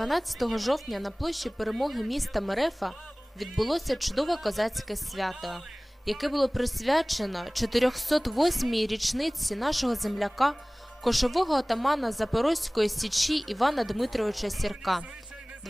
12 жовтня на площі перемоги міста Мерефа відбулося чудове козацьке свято, яке було присвячено 408-й річниці нашого земляка, кошового отамана Запорозької січі Івана Дмитровича Сірка,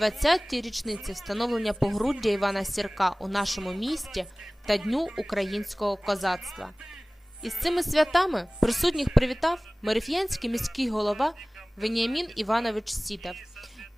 20-й річниці встановлення погруддя Івана Сірка у нашому місті та Дню українського козацтва. Із цими святами присутніх привітав Мереф'янський міський голова Веніамін Іванович Сітов.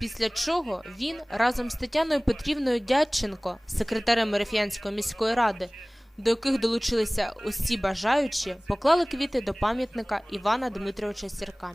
Після чого він разом з Тетяною Петрівною Дядченко, секретарем Мереф'янської міської ради, до яких долучилися усі бажаючі, поклали квіти до пам'ятника Івана Дмитровича Сірка.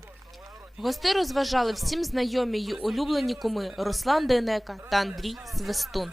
Гостей розважали всім знайомі й улюблені куми Руслан Дейнека та Андрій Свистун.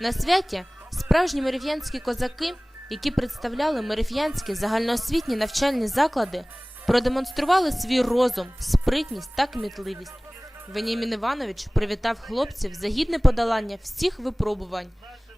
На святі справжні мереф'янські козаки, які представляли мереф'янські загальноосвітні навчальні заклади, продемонстрували свій розум, спритність та кмітливість. Веніамін Іванович привітав хлопців за гідне подолання всіх випробувань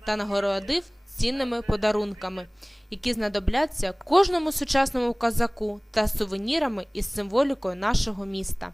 та нагородив цінними подарунками, які знадобляться кожному сучасному козаку та сувенірами із символікою нашого міста.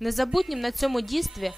Незабутнім на цьому дійстві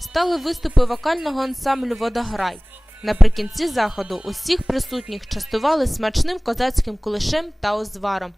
стали виступи вокального ансамблю Водограй. Наприкінці заходу усіх присутніх частували смачним козацьким кулешем та озваром,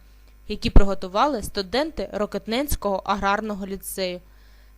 які приготували студенти Рокетненського аграрного ліцею.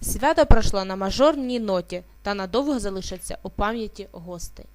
Свято пройшло на мажорній ноті та надовго залишиться у пам'яті гостей.